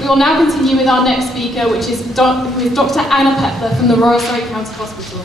We will now continue with our next speaker, which is doc with Dr. Anna Pepler from the Royal Surrey County Hospital.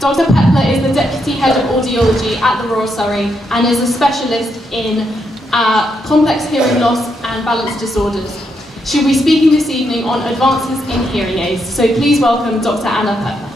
Dr. Pepler is the Deputy Head of Audiology at the Royal Surrey and is a specialist in uh, complex hearing loss and balance disorders. She'll be speaking this evening on advances in hearing aids, so please welcome Dr. Anna Pepler.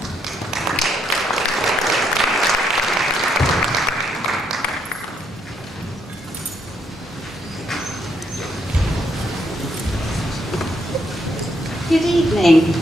Good evening,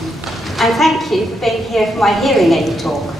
and thank you for being here for my hearing aid talk.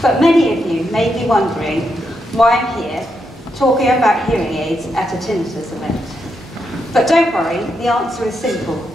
But many of you may be wondering why I'm here talking about hearing aids at a tinnitus event. But don't worry, the answer is simple.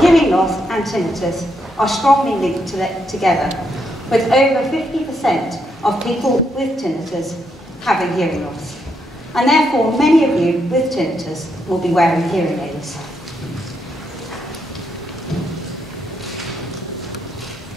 Hearing loss and tinnitus are strongly linked to together, with over 50% of people with tinnitus having hearing loss. And therefore, many of you with tinnitus will be wearing hearing aids.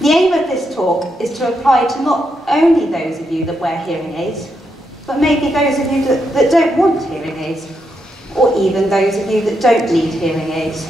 The aim of this talk is to apply to not only those of you that wear hearing aids, but maybe those of you that, that don't want hearing aids, or even those of you that don't need hearing aids.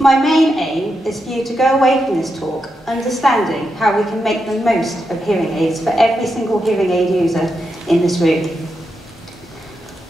My main aim is for you to go away from this talk understanding how we can make the most of hearing aids for every single hearing aid user in this room.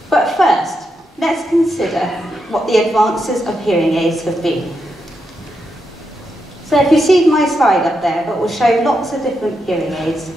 But first, let's consider what the advances of hearing aids have been. So if you see my slide up there, that will show lots of different hearing aids.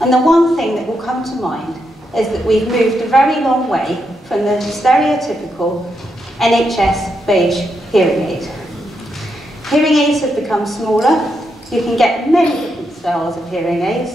And the one thing that will come to mind is that we've moved a very long way from the stereotypical NHS beige hearing aid. Hearing aids have become smaller. You can get many different styles of hearing aids.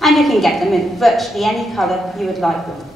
And you can get them in virtually any colour you would like them.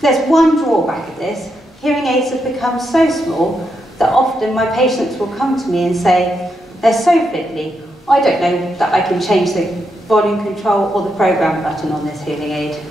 There's one drawback of this. Hearing aids have become so small that often my patients will come to me and say, they're so fiddly, I don't know that I can change the volume control or the program button on this hearing aid.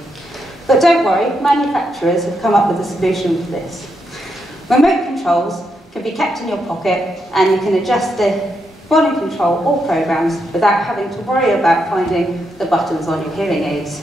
But don't worry, manufacturers have come up with a solution for this. Remote controls can be kept in your pocket and you can adjust the volume control or programs without having to worry about finding the buttons on your hearing aids.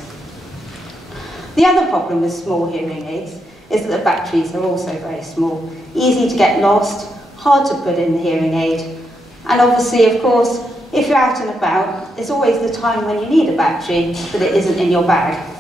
The other problem with small hearing aids is that the batteries are also very small, easy to get lost, hard to put in the hearing aid, and obviously, of course, if you're out and about, it's always the time when you need a battery, but it isn't in your bag.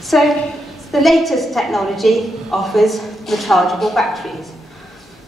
So, the latest technology offers rechargeable batteries,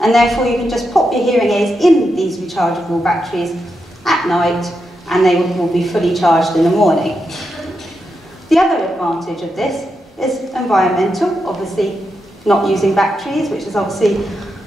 and therefore you can just pop your hearing aids in these rechargeable batteries at night, and they will be fully charged in the morning. The other advantage of this is environmental, obviously not using batteries, which is obviously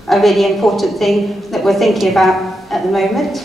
a really important thing that we're thinking about at the moment.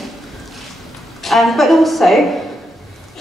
Um, but also,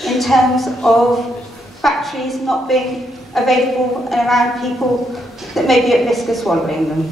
in terms of batteries not being available and around people that may be at risk of swallowing them.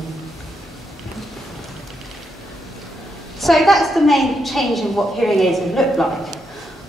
So that's the main change in what hearing aids have looked like.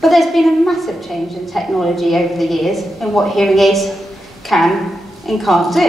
But there's been a massive change in technology over the years in what hearing aids can and can't do.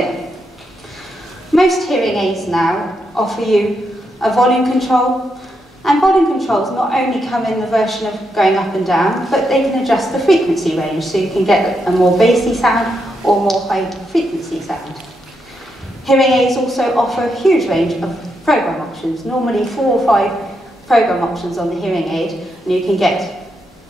Most hearing aids now offer you a volume control, and volume controls not only come in the version of going up and down, but they can adjust the frequency range, so you can get a more bassy sound or more high frequency sound. Hearing aids also offer a huge range of program options, normally four or five program options on the hearing aid, and you can get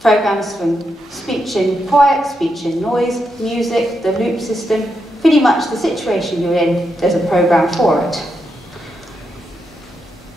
programs from speech in quiet, speech in noise, music, the loop system, pretty much the situation you're in, there's a program for it.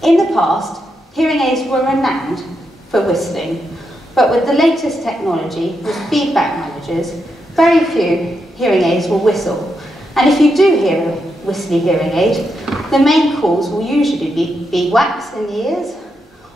In the past, hearing aids were renowned for whistling, but with the latest technology, with feedback managers, very few hearing aids will whistle. And if you do hear a whistly hearing aid, the main cause will usually be, be wax in the ears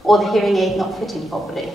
or the hearing aid not fitting properly.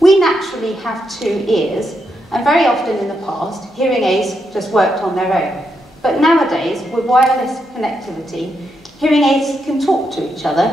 We naturally have two ears, and very often in the past, hearing aids just worked on their own. But nowadays, with wireless connectivity, hearing aids can talk to each other,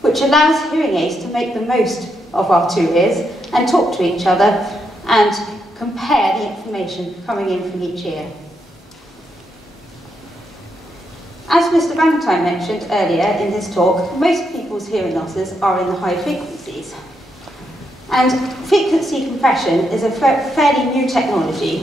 which allows hearing aids to make the most of our two ears and talk to each other and compare the information coming in from each ear. As Mr. Valentine mentioned earlier in his talk, most people's hearing losses are in the high frequencies. And frequency compression is a fairly new technology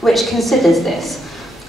which considers this.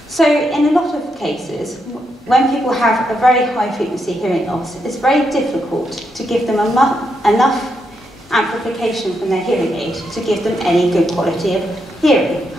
So in a lot of cases, when people have a very high frequency hearing loss, it's very difficult to give them enough amplification from their hearing aid to give them any good quality of hearing.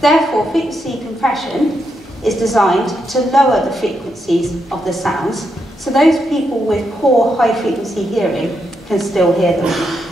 Therefore, frequency compression is designed to lower the frequencies of the sounds so those people with poor high frequency hearing can still hear them.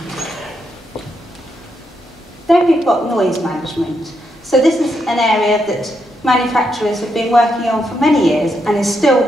Then we've got noise management. So this is an area that manufacturers have been working on for many years and is still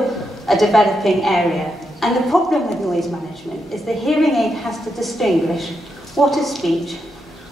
a developing area. And the problem with noise management is the hearing aid has to distinguish what is speech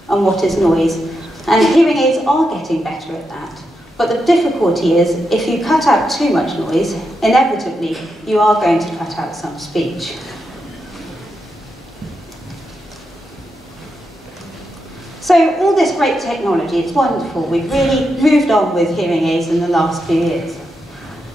and what is noise. And hearing aids are getting better at that. But the difficulty is, if you cut out too much noise, inevitably you are going to cut out some speech. So all this great technology, it's wonderful. We've really moved on with hearing aids in the last few years.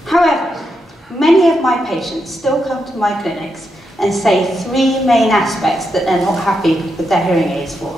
However, many of my patients still come to my clinics and say three main aspects that they're not happy with their hearing aids for.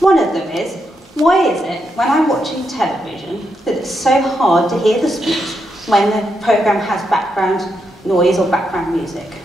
One of them is, why is it when I'm watching television that it's so hard to hear the speech when the program has background noise or background music?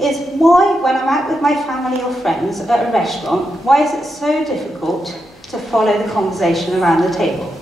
Is why, when I'm out with my family or friends at a restaurant, why is it so difficult to follow the conversation around the table?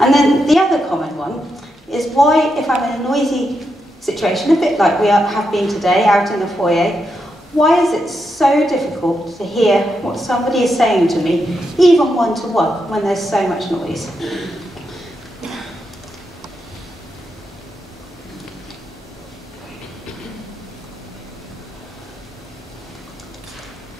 And then the other common one is why, if I'm in a noisy situation, a bit like we are, have been today out in the foyer, why is it so difficult to hear what somebody is saying to me, even one-to-one, -one, when there's so much noise?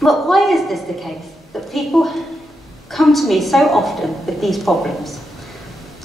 But why is this the case, that people come to me so often with these problems.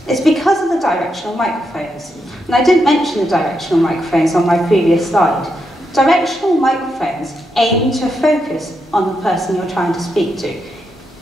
It's because of the directional microphones. And I didn't mention the directional microphones on my previous slide. Directional microphones aim to focus on the person you're trying to speak to.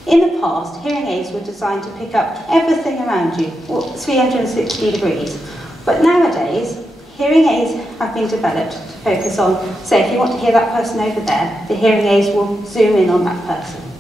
In the past, hearing aids were designed to pick up everything around you, 360 degrees. But nowadays, hearing aids have been developed to focus on, say, if you want to hear that person over there, the hearing aids will zoom in on that person.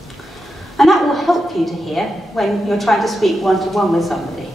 And that will help you to hear when you're trying to speak one-to-one -one with somebody.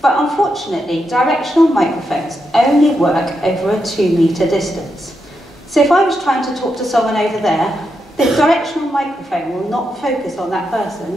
But unfortunately, directional microphones only work over a two metre distance. So if I was trying to talk to someone over there, the directional microphone will not focus on that person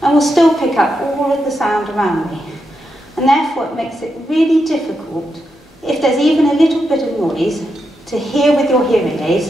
and will still pick up all of the sound around me. And therefore it makes it really difficult, if there's even a little bit of noise, to hear with your hearing aids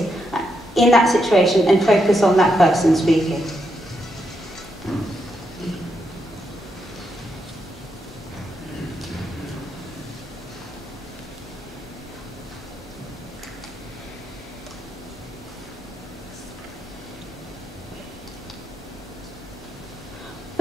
in that situation and focus on that person speaking.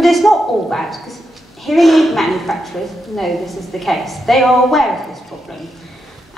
It's not all bad, because hearing aid manufacturers know this is the case. They are aware of this problem.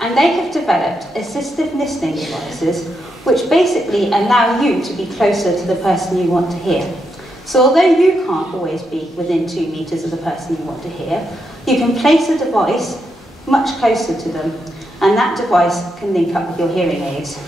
And they have developed assistive listening devices which basically allow you to be closer to the person you want to hear. So although you can't always be within two metres of the person you want to hear, you can place a device much closer to them and that device can link up with your hearing aids.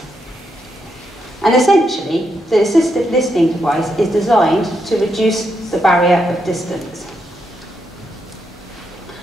And essentially, the assistive listening device is designed to reduce the barrier of distance.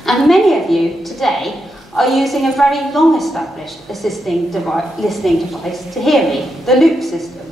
And many of you today are using a very long established assisting device, listening device to hear me, the loop system.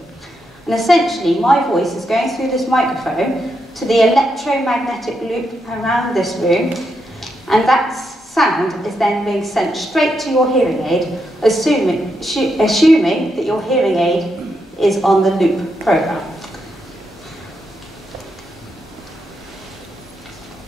And essentially, my voice is going through this microphone to the electromagnetic loop around this room, and that sound is then being sent straight to your hearing aid, assuming, assuming that your hearing aid is on the loop program.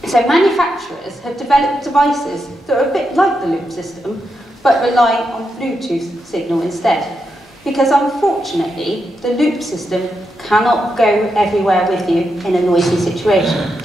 So manufacturers have developed devices that are a bit like the loop system, but rely on Bluetooth signal instead. Because unfortunately, the loop system cannot go everywhere with you in a noisy situation.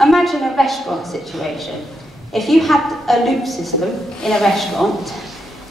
Imagine a restaurant situation. If you had a loop system in a restaurant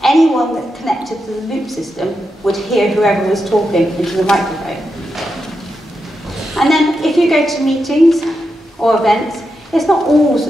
anyone that connected to the loop system would hear whoever was talking into the microphone. And then if you go to meetings or events, it's not always,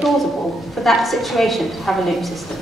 plausible for that situation to have a loop system.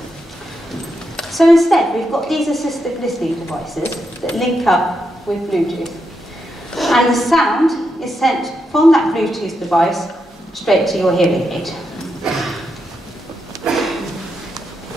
So instead, we've got these assistive listening devices that link up with Bluetooth. And the sound is sent from that Bluetooth device straight to your hearing aid.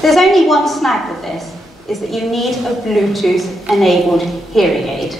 There's only one snag with this, is that you need a Bluetooth-enabled hearing aid.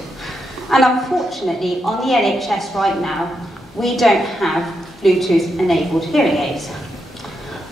And unfortunately, on the NHS right now, we don't have Bluetooth-enabled hearing aids.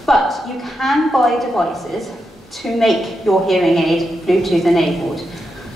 But you can buy devices to make your hearing aid Bluetooth-enabled.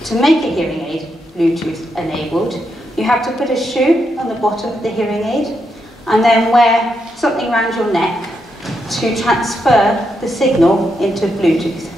To make a hearing aid Bluetooth-enabled, you have to put a shoe on the bottom of the hearing aid and then wear something around your neck to transfer the signal into Bluetooth.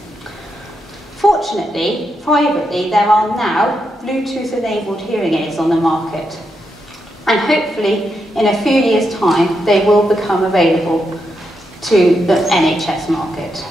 Fortunately, privately, there are now Bluetooth-enabled hearing aids on the market. And hopefully, in a few years' time, they will become available to the NHS market.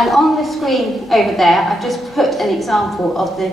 And on the screen over there, I've just put an example of the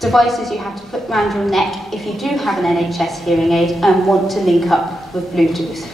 devices you have to put around your neck if you do have an NHS hearing aid and want to link up with Bluetooth.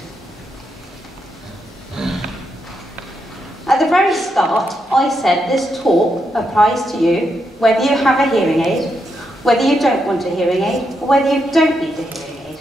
At the very start, I said this talk applies to you whether you have a hearing aid, whether you don't want a hearing aid, or whether you don't need a hearing aid.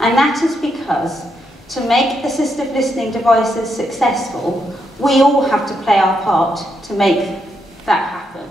And that is because to make assistive listening devices successful, we all have to play our part to make that happen.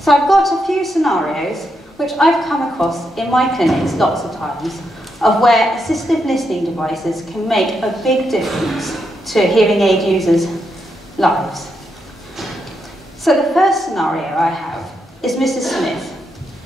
So I've got a few scenarios which I've come across in my clinics lots of times of where assistive listening devices can make a big difference to hearing aid users' lives. So the first scenario I have is Mrs. Smith.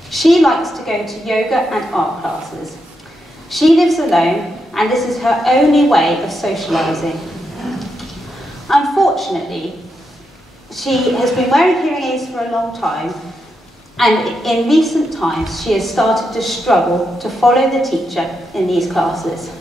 She likes to go to yoga and art classes. She lives alone and this is her only way of socialising. Unfortunately, she has been wearing hearing aids for a long time and in recent times, she has started to struggle to follow the teacher in these classes.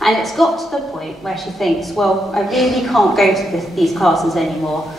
And it's got to the point where she thinks, well, I really can't go to this, these classes anymore.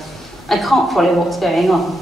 I can't follow what's going on.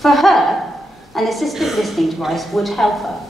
For her, an assistive listening device would help her.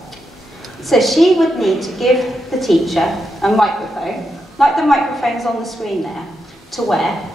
So she would need to give the teacher a microphone, like the microphones on the screen there, to wear.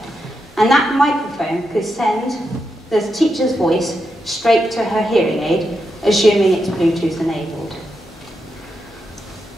And that microphone could send the teacher's voice straight to her hearing aid, assuming it's Bluetooth enabled.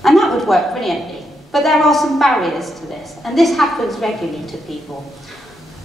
And that would work brilliantly. But there are some barriers to this, and this happens regularly to people.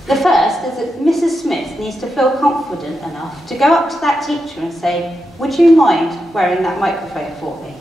The first is that Mrs. Smith needs to feel confident enough to go up to that teacher and say, would you mind wearing that microphone for me?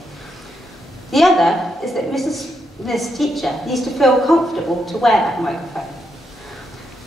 The other is that Mrs. This teacher needs to feel comfortable to wear that microphone.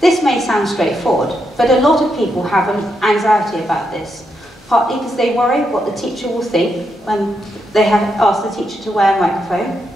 This may sound straightforward, but a lot of people have an anxiety about this, partly because they worry what the teacher will think when they have asked the teacher to wear a microphone.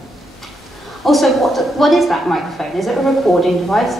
Also, what, what is that microphone? Is it a recording device?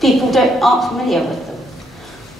People don't, aren't familiar with them.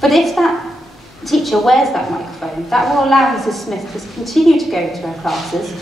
But if that teacher wears that microphone, that will allow Mrs. Smith to continue to go to her classes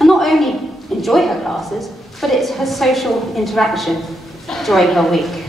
and not only enjoy her classes, but it's her social interaction during her week.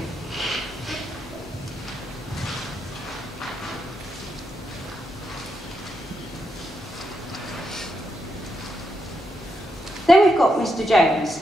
Then we've got Mr Jones.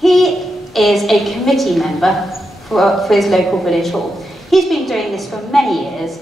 He is a committee member for, for his local village hall. He's been doing this for many years,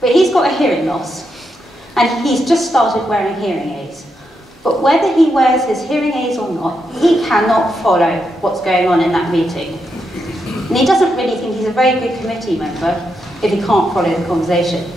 but he's got a hearing loss, and he's just started wearing hearing aids. But whether he wears his hearing aids or not, he cannot follow what's going on in that meeting. And he doesn't really think he's a very good committee member if he can't follow the conversation.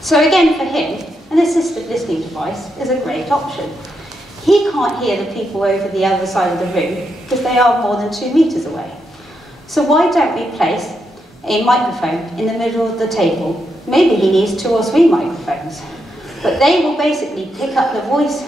So again, for him, an assistive listening device is a great option. He can't hear the people over the other side of the room because they are more than two metres away. So why don't we place a microphone in the middle of the table? Maybe he needs two or three microphones. But they will basically pick up the voice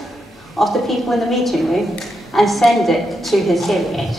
of the people in the meeting room and send it to his hearing aid.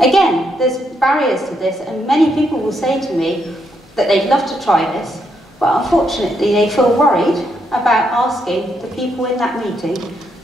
Again, there's barriers to this, and many people will say to me that they'd love to try this, but unfortunately they feel worried about asking the people in that meeting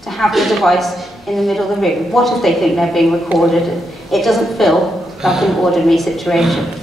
to have the device in the middle of the room. What if they think they're being recorded? It doesn't feel like an ordinary situation.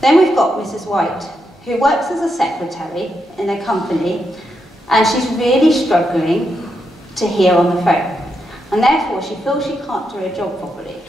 Then we've got Mrs. White, who works as a secretary in a company and she's really struggling to hear on the phone. And therefore, she feels she can't do her job properly.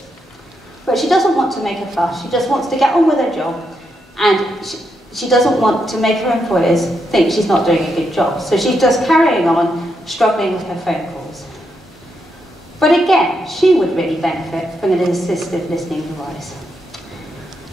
But she doesn't want to make a fuss, she just wants to get on with her job, and she, she doesn't want to make her employers think she's not doing a good job. So she's just carrying on, struggling with her phone. But again, she would really benefit from an assistive listening device.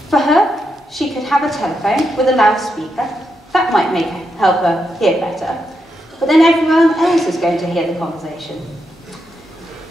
For her, she could have a telephone with a loudspeaker. That might make help her hear better. But then everyone else is going to hear the conversation.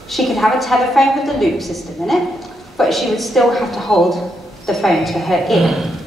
She could have a telephone with the loop system in it, but she would still have to hold the phone to her ear.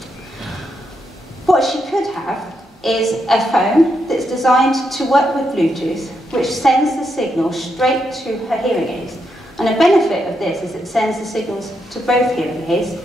What she could have is a phone that's designed to work with Bluetooth, which sends the signal straight to her hearing aids. And a benefit of this is it sends the signals to both hearing aids,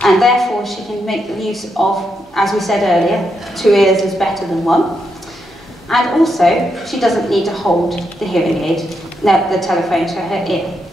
and therefore she can make use of, as we said earlier, two ears is better than one. And also, she doesn't need to hold the hearing aid, the telephone to her ear.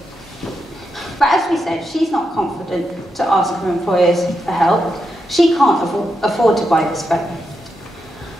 But as we said, she's not confident to ask her employers for help, she can't afford to buy this phone.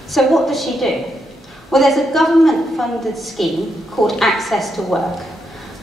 So what does she do? Well, there's a government-funded scheme called Access to Work.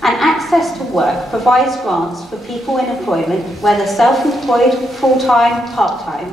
And Access to Work provides grants for people in employment, whether self-employed, full-time, part-time,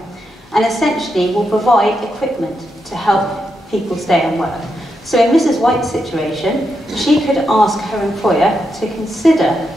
and essentially will provide equipment to help people stay and work. So in Mrs. White's situation, she could ask her employer to consider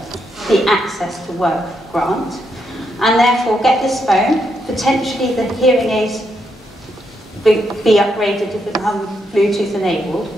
the Access to Work grant and therefore get this phone, potentially the hearing aids be, upgraded to become Bluetooth enabled,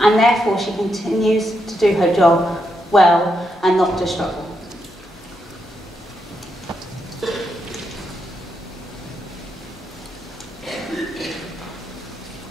and therefore she continues to do her job well and not to struggle.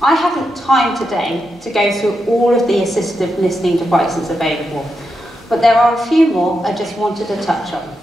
I haven't time today to go through all of the assistive listening devices available, but there are a few more I just wanted to touch on.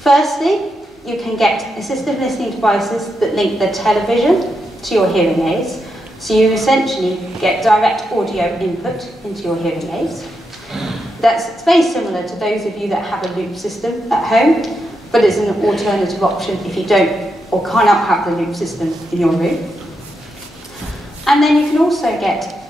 Firstly, you can get assistive listening devices that link the television to your hearing aids. So you essentially get direct audio input into your hearing aids. That's very similar to those of you that have a loop system at home, but it's an alternative option if you don't or cannot have the loop system in your room. And then you can also get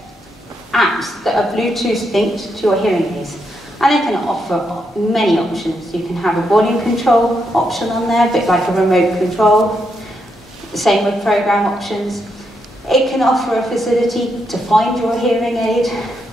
apps that are Bluetooth linked to your hearing aids. And it can offer many options. You can have a volume control option on there, a bit like a remote control. The same with program options. It can offer a facility to find your hearing aid.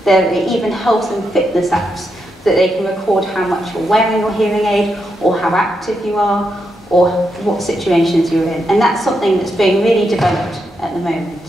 There are even health and fitness apps that they can record how much you're wearing your hearing aid or how active you are or what situations you're in. And that's something that's being really developed at the moment.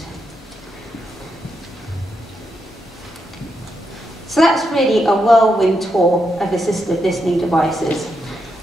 So that's really a whirlwind tour of assistive listening devices.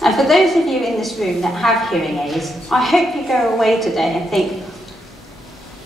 And for those of you in this room that have hearing aids, I hope you go away today and think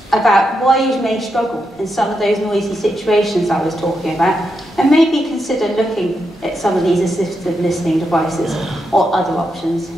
about why you may struggle in some of those noisy situations I was talking about, and maybe consider looking at some of these assistive listening devices or other options.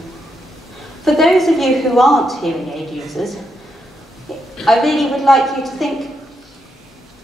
For those of you who aren't hearing aid users, I really would like you to think,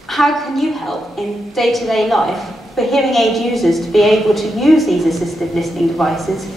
how can you help in day-to-day -day life for hearing aid users to be able to use these assistive listening devices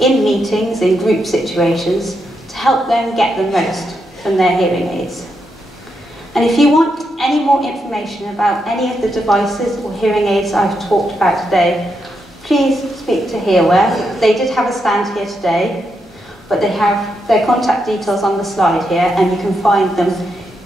in meetings, in group situations, to help them get the most from their hearing aids. And if you want any more information about any of the devices or hearing aids I've talked about today, please speak to Hearware. They did have a stand here today, but they have their contact details on the slide here, and you can find them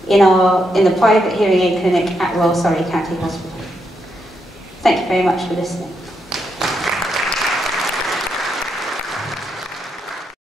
in, our, in the private hearing aid clinic at Royal Surrey County Hospital. Thank you very much for listening.